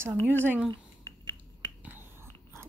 So I'm using,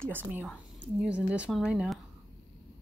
Dios mío, I'm using this one right now.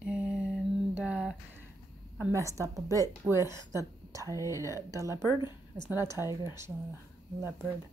And uh, I messed up a bit with the, tiger, the leopard. It's not a tiger, it's a leopard.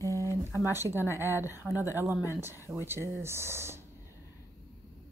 And I'm actually gonna add another element, which is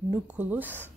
nucleus.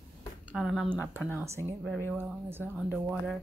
I don't know, I'm not pronouncing it very well. It's an underwater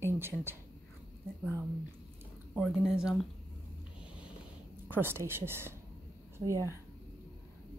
ancient um, organism, crustaceous. So yeah,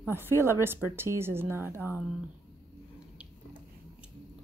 my field of expertise is not um,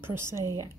per se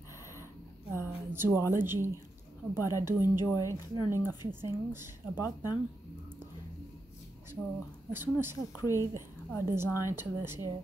uh, zoology, but I do enjoy learning a few things about them. So as soon as I create a design to this here,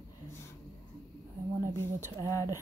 I want to be able to add.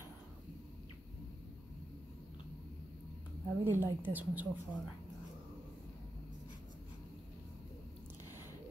I really like this one so far.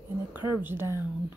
And it curves down.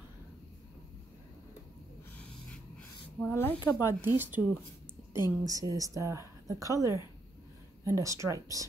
What I like about these two things is the, the color and the stripes.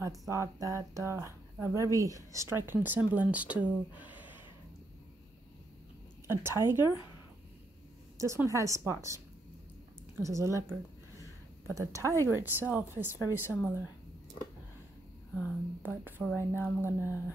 I thought that uh, a very striking semblance to a tiger. This one has spots. This is a leopard. But the tiger itself is very similar. Um, but for right now, I'm gonna.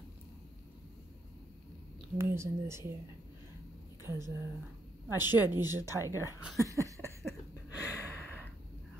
I'm using this here because uh, I should use a tiger.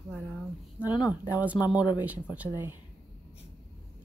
but um, I don't know. That was my motivation for today.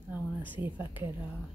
I want to see if I could uh,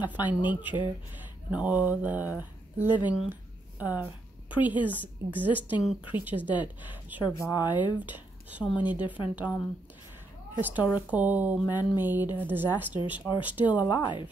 I find nature and all the living uh, pre his existing creatures that survived so many different um, historical man-made uh, disasters are still alive.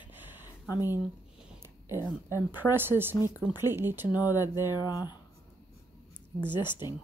I mean, it impresses me completely to know that they're uh, existing.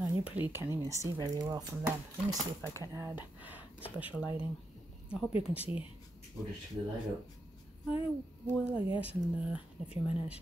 Oh, you probably can't even see very well from that. Let me see if I can add special lighting. I hope you can see. We'll just turn the light up. I will, I guess, in, uh, in a few minutes.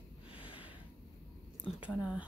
I'm trying to.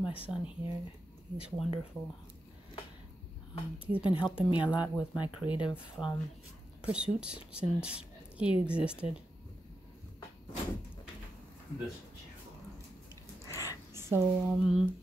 My son here, he's wonderful. Um, he's been helping me a lot with my creative um, pursuits since he existed. This. So, um,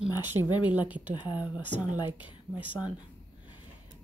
I'm actually very lucky to have a son like my son.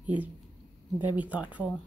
He's very thoughtful,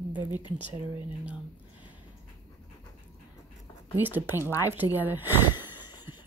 very considerate, and um, we used to paint live together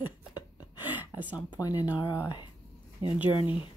at some point in our uh, you know journey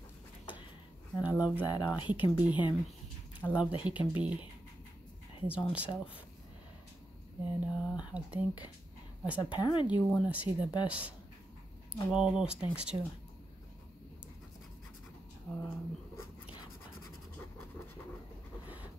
and I love that uh, he can be him. I love that he can be his own self. And uh, I think as a parent, you want to see the best of all those things too. Um,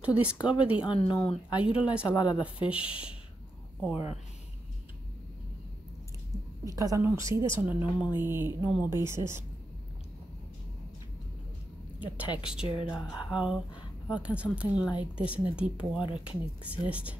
to discover the unknown, I utilize a lot of the fish or because I don't see this on a normally normal basis the texture, the how how can something like this in the deep water can exist?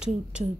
To to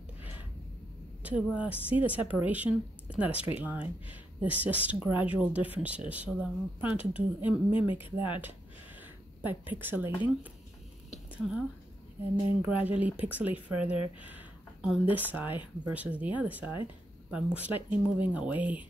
to uh, see the separation, it's not a straight line. It's just gradual differences. So I'm trying to do mimic that by pixelating somehow, and then gradually pixelate further on this side versus the other side by slightly moving away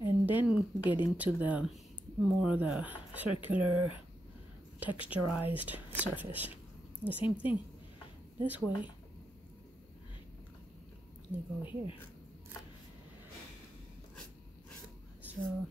and then get into the more the circular texturized surface. The same thing. This way. You go here. So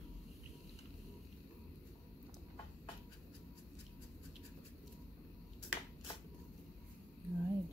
right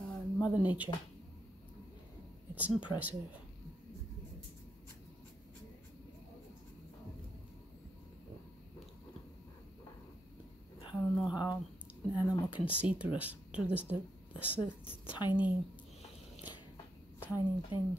uh, mother nature it's impressive. I don't know how an animal can see through this through this this, this tiny tiny thing,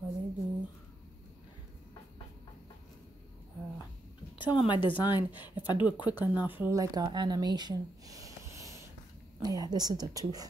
but they do. Uh, some of my design, if I do it quick enough, like an animation. Yeah, this is the tooth.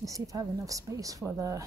Let's see if I have enough space for the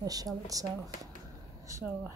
the shell itself. So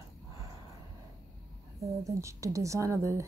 uh, the the design of the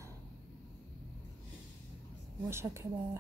wish I could uh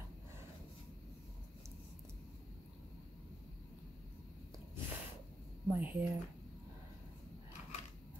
my hair.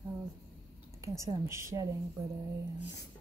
Um, I can't say I'm shedding, but I. Uh,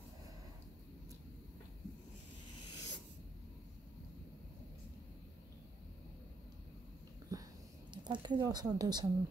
I could also do some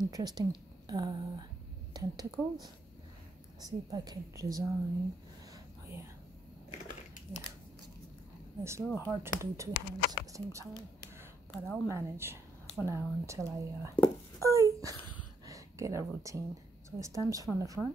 interesting uh, tentacles. see if I could design. Oh yeah, yeah. It's a little hard to do two hands at the same time, but I'll manage for now until I uh, get a routine. So it stems from the front.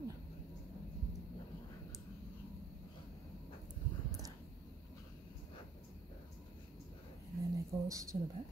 And then it goes to the back.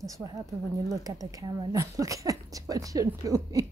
That's what happens when you look at the camera and not look at what you're doing.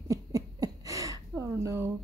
oh no.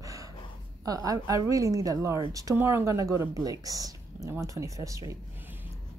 Uh, I, I really need a large. Tomorrow I'm gonna go to Blick's, 125th Street,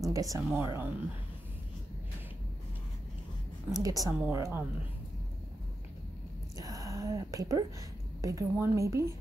and get some more um get some more um uh, paper, bigger one maybe,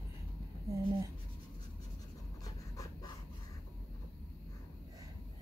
and, uh,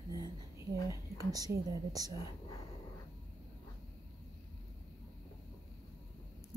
and then here you can see that it's uh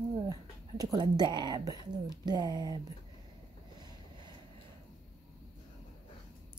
uh, how do you call it? Dab. A little dab.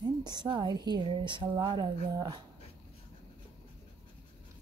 Inside here is a lot of. Uh,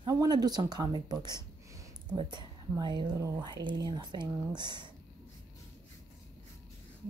I want to do some comic books with my little alien things.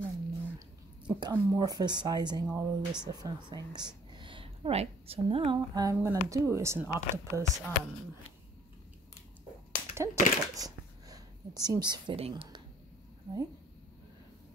I'm Amorphizing all of these different things. All right, so now I'm gonna do is an octopus um, tentacles it seems fitting, right?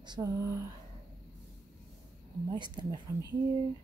So I might stem it from here.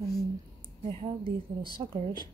And they have these little suckers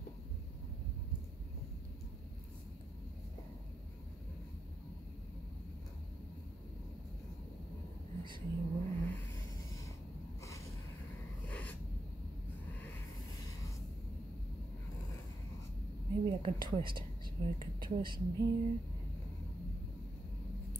maybe I could twist. So I could twist them here.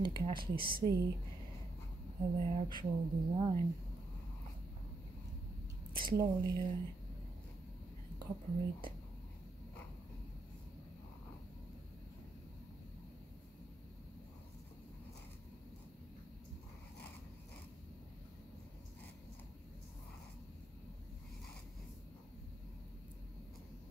You can actually see the actual design slowly I incorporate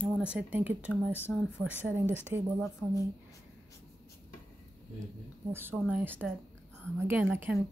I want to say thank you to my son for setting this table up for me. Mm-hmm. It's so nice that, um, again, I can,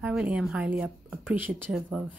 I really am highly ap- appreciative of,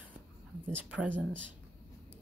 of this presence.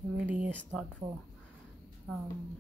It really is thoughtful. Um,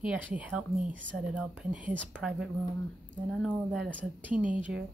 he actually helped me set it up in his private room. And I know that as a teenager,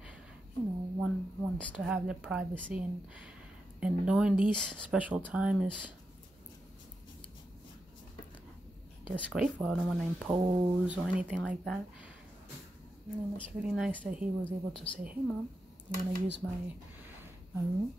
you know, one wants to have their privacy and and knowing these special time is just grateful. I don't want to impose or anything like that. And it's really nice that he was able to say, "Hey, mom, you want to use my my room?"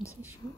I said, "Sure."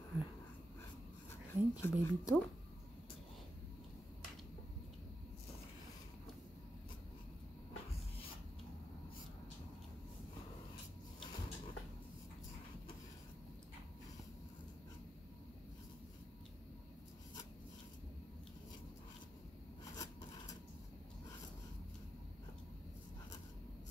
Thank you, baby. Too.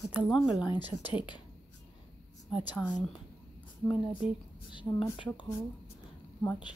With the longer lines, I take my time. It may not be symmetrical much.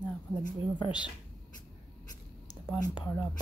Now for the reverse, the bottom part up,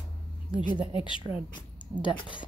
gives you the extra depth.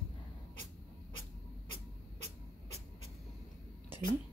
See?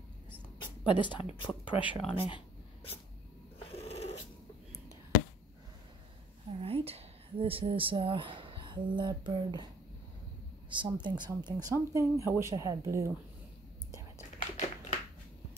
But it's time to put pressure on it. All right, this is a leopard something, something, something. I wish I had blue. damn it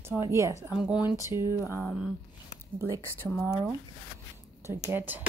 So yes, I'm going to um, Blick's tomorrow to get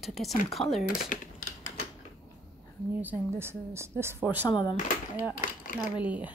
to get some colors. I'm using this is this for some of them. Yeah, not really.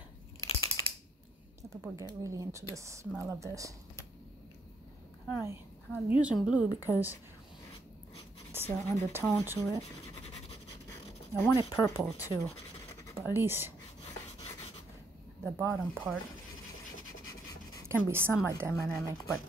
People get really into the smell of this. All right, I'm using blue because it's an undertone to it. I want it purple too, but at least the bottom part can be semi-dynamic, but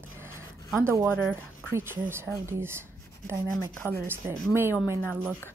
underwater creatures have these dynamic colors that may or may not look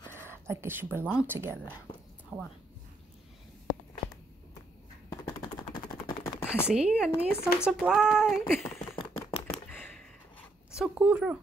like they should belong together. Hold on. See, I need some supply. Socorro.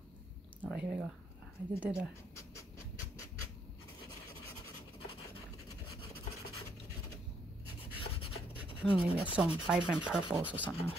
All right, here we go. I just did a hmm, maybe some vibrant purples or something.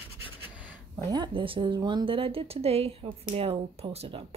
But yeah, this is one that I did today. Hopefully I'll post it up.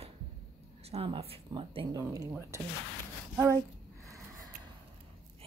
Some my, my thing don't really work today. All right.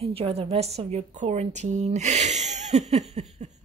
Enjoy the rest of your quarantine.